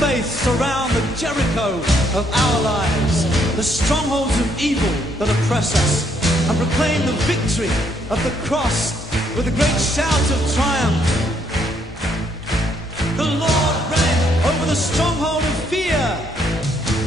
faith surround the Jericho of our lives, the strongholds of evil that oppress us, and proclaim the victory of the cross with a great shout of triumph. The Lord reigns over the stronghold of fear.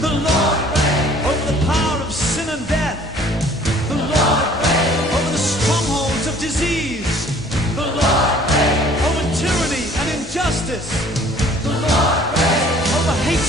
The Lord reigns over the power of sin and death. The Lord reigns over the strongholds of disease. The Lord reigns over tyranny and injustice.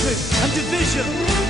Hatred and division.